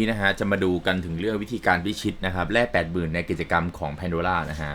นี้นะฮะจะมาดูกันถึงเรื่องวิธีการพิชิตนะครับแลกแปดหมื่นในกิจกรรมของ Pandora นะฮะ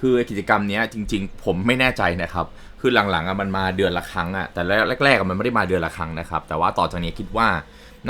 คือกิจกรรมนี้จริงๆ ผมไม่แน่ใจนะครับ คือหลังๆมันมาเดือนละครั้งอะแต่แรกๆมันไม่ได้มาเดือนละครั้งนะครับ แต่ว่าต่อจากนี้คิดว่า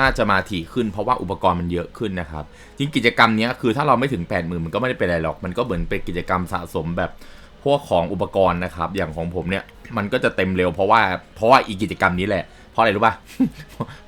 น่าจะมาถี่ขึ้นเพราะว่าอุปกรณ์มันเยอะขึ้นนะครับ จริงกิจกรรมนี้คือถ้าเราไม่ถึง 8 0,000 มันก็ไม่ได้เป็นอะไรหรอก มันก็เหมือนเป็นกิจกรรมสะสมแบบพวกของอุปกรณ์นะครับ อย่างของผมเนี่ยมันก็จะเต็มเร็วเพราะว่าเพราะว่าอีกกิจกรรมนี้แหละ เพราะอะไรรู้ป่ะ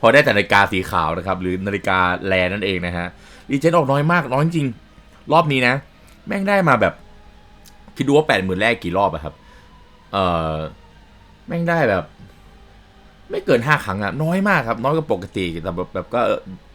พอได้แต่นาฬิกาสีขาวนะครับ หรือนาฬิกาแลนั่นเองนะฮะดีเจนออกน้อยมากน้อยจริง รอบนี้นะ แม่งได้มาแบบ คิดดูว่าแปดหมื่นแรกกี่รอบอะครับ เออแม่งได้แบบ ไม่เกินห้าครั้งอะน้อยมากครับ น้อยกว่าปกติแต่แบบแบบก็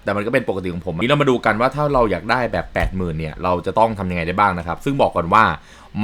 แต่มันก็เป็นปกติของผมนี่เรามาดูกันว่าถ้าเราอยากได้แบบแปดหมื่นเนี่ยเราจะต้องทำยังไงได้บ้างนะครับ ซึ่งบอกก่อนว่า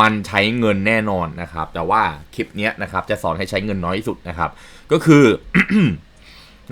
มันใช้เงินแน่นอนนะครับ แต่ว่าคลิปนี้นะครับจะสอนให้ใช้เงินน้อยที่สุดนะครับ ก็คือ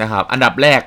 นะครับอันดับแรก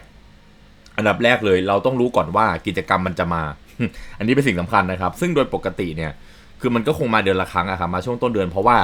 อันดับแรกเลย เราต้องรู้ก่อนว่ากิจกรรมมันจะมา อันนี้เป็นสิ่งสำคัญนะครับ ซึ่งโดยปกติเนี่ย คือมันก็คงมาเดือนละครั้งอะครับมาช่วงต้นเดือนเพราะว่า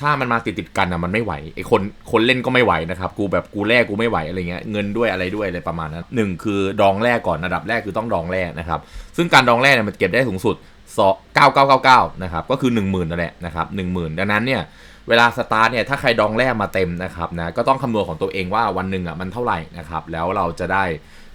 ถ้ามันมาติดติดกันอะมันไม่ไหวไอคนคนเล่นก็ไม่ไหวนะครับกูแบบกูแรกกูไม่ไหวอะไรเงี้ยเงินด้วยอะไรด้วยอะไรประมาณนั้นหนึ่งคือดองแรกก่อนอันดับแรกคือต้องดองแรกนะครับซึ่งการดองแรกเนี่ยมันเก็บได้สูงสุดสเก้าเก้าเก้าเก้านะครับก็คือหนึ่งหมื่นนั่นแหละนะครับหนึ่งหมื่นดังนั้นเนี่ยเวลาสตาร์ทเนี่ยถ้าใครดองแรกมาเต็มนะครับนะก็ต้องคำนวณของตัวเองว่าวันหนึ่งอะมันเท่าไหร่นะครับแล้วเราจะได้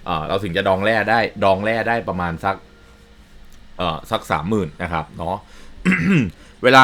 เออเราถึงจะดองแร่ได้ดองแร่ได้ประมาณสักเออสักสามหมื่นนะครับเนาะ เวลา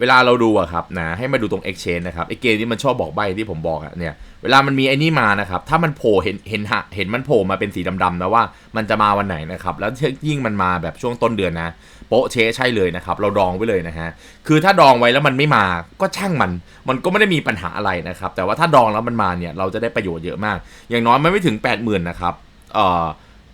เวลาเราดูอะครับนะให้มาดูตรง exchange นะครับไอเกมที่มันชอบบอกใบที่ผมบอกอะเนี่ยเวลามันมีไอ้นี่มานะครับถ้ามันโผล่เห็นเห็นหะเห็นมันโผล่มาเป็นสีดำๆนะว่ามันจะมาวันไหนนะครับแล้วยิ่งมันมาแบบช่วงต้นเดือนนะโป๊ะเชใช่เลยนะครับเราดองไว้เลยนะฮะคือถ้าดองไว้แล้วมันไม่มาก็ช่างมัน มันก็ไม่ได้มีปัญหาอะไรนะครับแต่ว่าถ้าดองแล้วมันมาเนี่ยเราจะได้ประโยชน์เยอะมาก อย่างน้อยมันไม่ถึง 8 0,000นะครับเอ่อ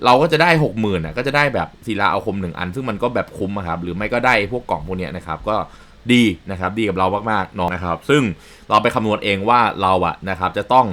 เราก็จะได้6 0,000นะก็จะได้แบบศิลาอาคมหนึ่งอัน ซึ่งมันก็แบบคุ้มครับหรือไม่ก็ได้พวกกล่องพวกเนี้ยนะครับก็ดีนะครับดีกับเรามากๆเนาะนะครับ ซึ่งเราไปคำนวณเองว่าเราอะนะครับจะต้อง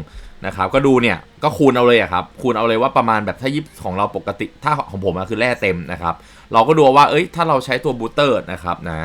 นะครับก็ดูเนี่ยก็คูณเอาเลยอะครับคูณเอาเลยว่าประมาณแบบถ้ายิบของเราปกติถ้าของผมอะคือแร่เต็มนะครับเราก็ดูว่าเอ้ยถ้าเราใช้ตัวบูเตอร์นะครับนะ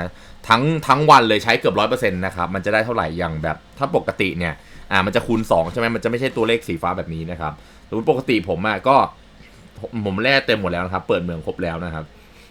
ทั้งทั้งวันเลยใช้เกือบร้อยเปอร์เซ็นต์นะครับมันจะได้เท่าไหร่อย่างแบบถ้าปกติเนี่ยอ่ามันจะคูณ 2 ใช่ไหมมันจะไม่ใช่ตัวเลขสีฟ้าแบบนี้นะครับสมมติปกติผมอะก็ ผมแร่เต็มหมดแล้วนะครับ เปิดเหมืองครบแล้วนะครับ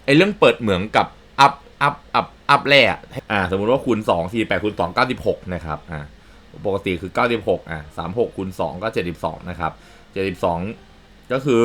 ไอเรื่องเปิดเหมืองกับอัพอัพอัพอัพแร่อ่าสมมุติว่าคูณ2 48คูณ2 96นะครับอ่าปกติคือ96อ่า36คูณ2ก็72นะครับ72ก็คือ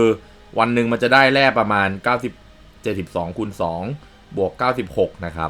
วันหนึ่งมันจะได้แร่ประมาณ90 72คูณ2บวก96นะครับ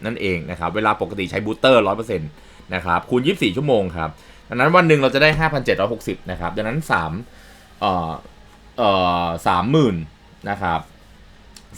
240นั่นเองนะครับเวลาปกติใช้บูสเตอร์100%นะครับคูณ24ชั่วโมงครับดังนั้นวันหนึ่งเราจะได้5,760นะครับดังนั้น3เอ่อ เอ่อ30,000นะครับ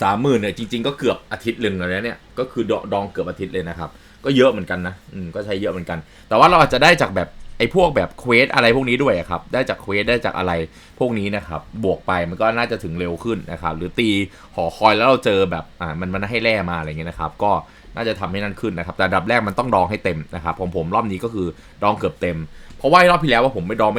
30,000เนี่ยจริง ๆ ก็เกือบอาทิตย์หนึ่งแล้วเนี่ยก็คือดดองเกือบอาทิตย์เลยนะครับ ก็เยอะเหมือนกันนะอืมก็ใช้เยอะเหมือนกัน แต่ว่าเราอาจจะได้จากแบบไอ้พวกแบบเควสอะไรพวกนี้ด้วยครับได้จากเควสได้จากอะไรพวกนี้นะครับบวกไปมันก็น่าจะถึงเร็วขึ้นนะครับหรือตีหอคอยแล้วเราเจอแบบอ่ามันมันให้แร่มาอะไรเงี้ยนะครับก็น่าจะทำให้นั่นขึ้นนะครับแต่ดับแรกมันต้องดองให้เต็มนะครับผมผมรอบนี้ก็คือดองเกือบเต็ม เพราะว่ารอบที่แล้วว่าผมไม่ดองไ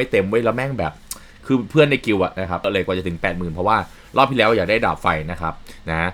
ม่เต็มเว้ยแล้วแม่งแบบ คือเพื่อนในกิวอะนะครับก็เลยกว่าจะถึง 8 0,000 เพราะว่ารอบที่แล้วอยากได้ดาบไฟนะครับนะ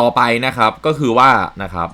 ต่อไปนะครับก็คือว่านะครับ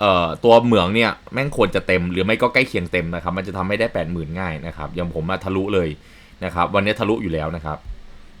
เอ่อตัวเหมืองเนี่ยแม่งควรจะเต็มหรือไม่ก็ใกล้เคียงเต็มนะครับ มันจะทำให้ได้ 8 0,000 ง่ายนะครับอย่างผมมาทะลุเลยนะครับวันนี้ทะลุอยู่แล้วนะครับ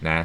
นะ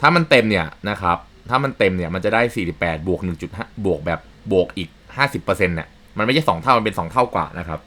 ถ้ามันเต็มเนี่ยนะครับถ้ามันเต็มเนี่ยมันจะได้ 48 บวก 1.5 บวกแบบบวกอีก 50%เนี่ยมันไม่ใช่ 2 เท่า มันเป็น 2 เท่ากว่านะครับ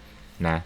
นะ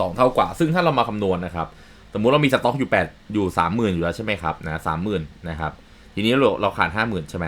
สองเท่ากว่า ซึ่งถ้าเรามาคำนวณนะครับ สมมุติเรามีสต็อกอยู่ 8 อยู่ 30,000 อยู่แล้วใช่ไหมครับนะ30,000นนะครับทีนี้เราเราขาด 50,000 ใช่ไหม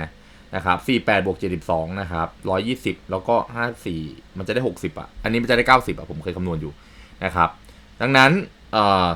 นะครับ48บวก72นะครับ120แล้วก็54มันจะได้60อะ อันนี้มันจะได้90อะ ผมเคยคำนวณอยู่นะครับ ดังนั้นเอ่อ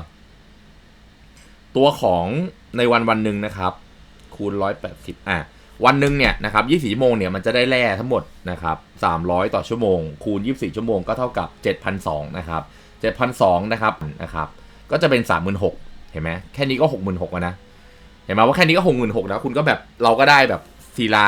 ตัวของในวันวันหนึ่งนะครับ คูณ180อะ วันหนึ่งเนี่ยนะครับ24ชั่วโมงเนี่ยมันจะได้แร่ทั้งหมดนะครับ300ต่อชั่วโมง คูณ24ชั่วโมงก็เท่ากับ7,200นะครับ7,200นะครับนะครับ ก็จะเป็น36,000เห็นไหมแค่นี้ก็66,000แล้วนะ เห็นไหมว่าแค่นี้ก็66,000แล้วคุณก็แบบเราก็ได้แบบศิลา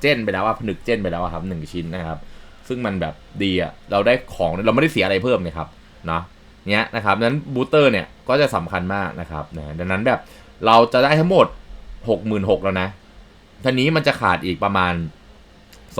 เจนไปแล้วว่าผนึกเจนไปแล้วครับหนึ่งชิ้นนะครับ ซึ่งมันแบบดีอะเราได้ของเราไม่ได้เสียอะไรเพิ่มเนี่ยครับเนาะเนี้ยนะครับนั้นบูสเตอร์เนี่ยก็จะสำคัญมากนะครับนะดังนั้นแบบเราจะได้ทั้งหมด 66,000แล้วนะทีนี้มันจะขาดอีกประมาณ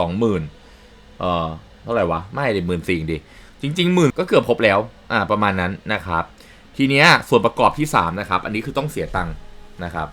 20,000เอ่อเท่าไหร่วะ ไม่ดิหมื่นสี่ดิจริงๆหมื่นก็เกือบครบแล้วอ่าประมาณนั้นนะครับ ทีเนี้ยส่วนประกอบที่3นะครับอันนี้คือต้องเสียตังค์นะครับ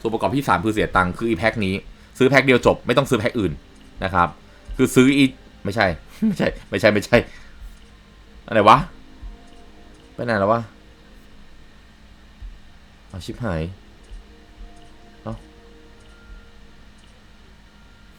ส่วนประกอบที่สามคือเสียตังค์คืออีแพ็คนี้ ซื้อแพ็คเดียวจบไม่ต้องซื้อแพ็คอื่นนะครับคือซื้ออีไม่ใช่ไม่ใช่ไม่ใช่ไม่ใช่อะไรวะไปไหนแล้ววะเอาชิบหายเอ้า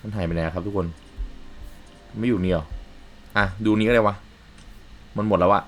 มันหายไปไหนครับทุกคน ไม่อยู่นี่หรออะดูนี้ก็ได้วะมันหมดแล้วอะ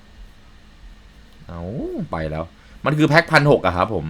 เอาไปแล้ว มันคือแพ็คพันหกอะครับผม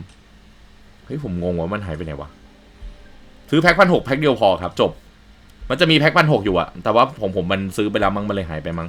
เฮ้ยผมงงว่ามันหายไปไหนวะซื้อแพ็คพันหกแพ็คเดียวพอครับ จบ มันจะมีแพ็คพันหกอยู่อะแต่ว่าผมผมมันซื้อไปแล้วมั้งมันเลยหายไปมั้ง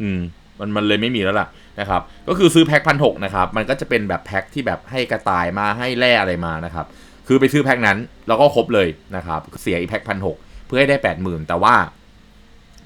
อืม มันมันเลยไม่มีแล้วล่ะนะครับ ก็คือซื้อแพ็คพันหกนะครับ มันก็จะเป็นแบบแพ็คที่แบบให้กระต่ายมาให้แร่อะไรมานะครับ คือไปซื้อแพ็คนั้น แล้วก็ครบเลยนะครับ เสียอีแพ็คพันหกเพื่อให้ได้แปดหมื่นแต่ว่า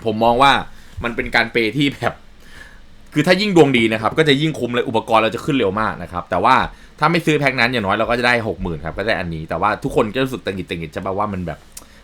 ผมมองว่ามันเป็นการเปย์ที่แบบ คือถ้ายิ่งดวงดีนะครับก็จะยิ่งคุ้มเลยอุปกรณ์เราจะขึ้นเร็วมากนะครับแต่ว่าถ้าไม่ซื้อแพ็คนั้นอย่างน้อยเราก็จะได้หกหมื่นครับก็ได้อันนี้แต่ว่าทุกคนก็รู้สึกตังหิดตังหิดจะแบบว่ามันแบบ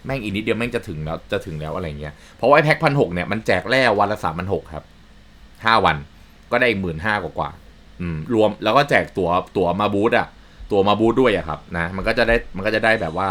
แม่งอีกนิดเดียวแม่งจะถึงแล้วจะถึงแล้วอะไรเงี้ยเพราะว่าไอ้แพ็คพันหกเนี่ยมันแจกแร่วันละสามพันหกครับห้าวันก็ได้อีกหมื่นห้ากว่าๆอืมรวมแล้วก็แจกตัวตัวมาบูธอะตัวมาบูธด้วยอะครับนะมันก็จะได้มันก็จะได้แบบว่า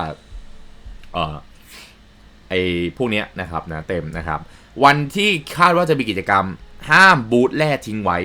เออไอพวกเนี้ยนะครับนะเต็มนะครับ วันที่คาดว่าจะมีกิจกรรม ห้ามบูธแร่ทิ้งไว้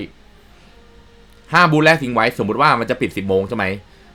ห้ามบูธแรกทิ้งไว้ สมมุติว่ามันจะปิดสิบโมงใช่ไหม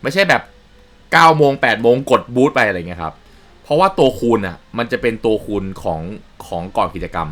ไม่ใช่แบบเก้าโมงแปดโมงกดบูธไปอะไรเงี้ยครับ เพราะว่าตัวคูณอะ มันจะเป็นตัวคูณของของก่อนกิจกรรม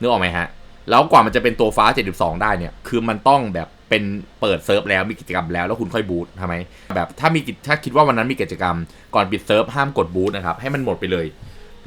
นึกออกไหมฮะ แล้วกว่ามันจะเป็นตัวฟ้า 72 ได้เนี่ย คือมันต้องแบบเป็นเปิดเซิร์ฟแล้วมีกิจกรรมแล้วแล้วคุณค่อยบูธทำไมแบบถ้ามีถ้าคิดว่าวันนั้นมีกิจกรรม ก่อนปิดเซิร์ฟห้ามกดบูธนะครับให้มันหมดไปเลย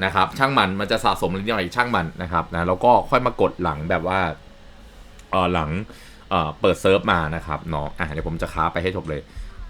นะครับ ช่างมันมันจะสะสมนิดหน่อยช่างมันนะครับนะแล้วก็ค่อยมากดหลังแบบว่าเออหลังเออเปิดเซิร์ฟมานะครับเนาะอะเดี๋ยวผมจะค้าไปให้จบเลย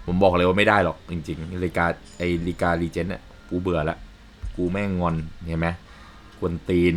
ผมบอกเลยว่าไม่ได้หรอกจริงๆลิกาไอลิกาลีเจนเนี่ยกูเบื่อละกูแม่งงอนเห็นไหมกวนตีน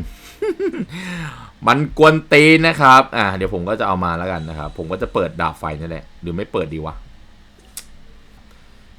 มันกวนตีนนะครับ อะเดี๋ยวผมก็จะเอามาแล้วกันนะครับ ผมก็จะเปิดดาบไฟนั่นแหละ หรือไม่เปิดดีวะ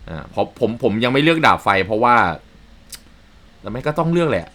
อ่าเพราะผมผมยังไม่เลือกดาบไฟ เพราะว่า แล้วไม่ก็ต้องเลือกแหละ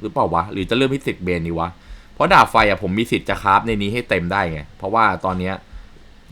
หรือเปล่าวะ หรือจะเลือกพิสิกเบนดีวะ เพราะดาบไฟอะผมมีสิทธิ์จะคราฟในนี้ให้เต็มได้ไง เพราะว่าตอนเนี้ย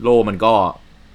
โล่มันก็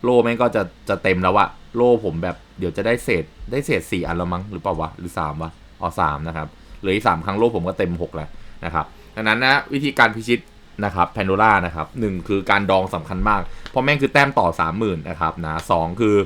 โล่แม่งก็จะจะเต็มแล้วอะโล่ผมแบบเดี๋ยวจะได้เศษได้เศษสี่อันแล้วมั้งหรือเปล่าวะหรือสามวะอ๋อสามนะครับเหลืออีกสามครั้งโล่ผมก็เต็มหกแล้วนะครับดังนั้นนะวิธีการพิชิตนะครับแพนโดล่านะครับหนึ่งคือการดองสำคัญมาก เพราะแม่งคือแต้มต่อสามหมื่นนะครับนะสองคือ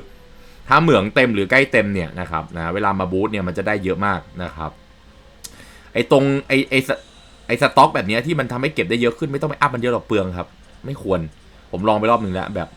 ถ้าเหมืองเต็มหรือใกล้เต็มเนี่ยนะครับนะเวลามาบูทเนี่ยมันจะได้เยอะมากนะครับไอ้ตรงไอ้ไอ้ไอ้สต็อกแบบเนี้ยที่มันทำให้เก็บได้เยอะขึ้นไม่ต้องไปอัพมันเยอะหรอกเปลืองครับ ไม่ควรผมลองไปรอบหนึ่งแล้วแบบ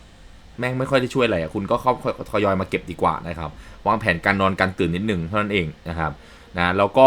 แม่งไม่ค่อยได้ช่วยอะไรคุณก็เข้าทยอยมาเก็บดีกว่านะครับวางแผนการนอนการตื่นนิดหนึ่งเท่านั้นเองนะครับนะแล้วก็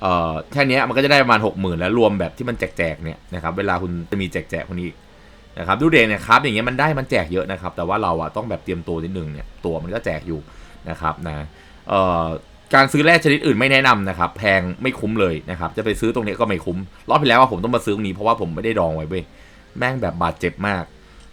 เอ่อแค่นี้มันก็จะได้ประมาณหกหมื่นแล้วรวมแบบที่มันแจกๆเนี่ยนะครับเวลาคุณจะมีแจกๆคนนี้ นะครับดูเด็กเนี่ยครับอย่างเงี้ยมันได้มันแจกเยอะนะครับ แต่ว่าเราอะต้องแบบเตรียมตัวนิดนึงเนี่ยตัวมันก็แจกอยู่นะครับนะเอ่อการซื้อแร่ชนิดอื่นไม่แนะนำนะครับแพงไม่คุ้มเลยนะครับจะไปซื้อตรงนี้ก็ไม่คุ้มรอบที่แล้วว่าผมต้องมาซื้อตรงนี้เพราะว่าผมไม่ได้ดองไว้เว้ยแม่งแบบบาดเจ็บมาก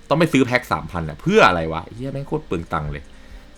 ต้องไปซื้อแพ็คสามพันอะเพื่ออะไรวะเฮียแม่งโคตรเปลืองตังค์เลย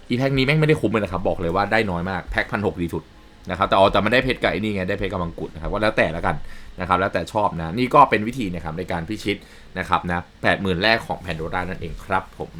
อีแพ็คนี้แม่งไม่ได้คุ้มเลยนะครับบอกเลยว่าได้น้อยมากแพ็คพันหกดีสุด นะครับแต่อ๋อแต่มันได้เพชรกับไอ้นี่ไงได้เพชรกับมังกรนะครับก็แล้วแต่แล้วกันนะครับแล้วแต่ชอบนะนี่ก็เป็นวิธีนะครับในการพิชิตนะครับนะแปดหมื่นแรกของแพนโดร่านั่นเองครับผม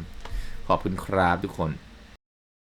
ขอบคุณครับทุกคน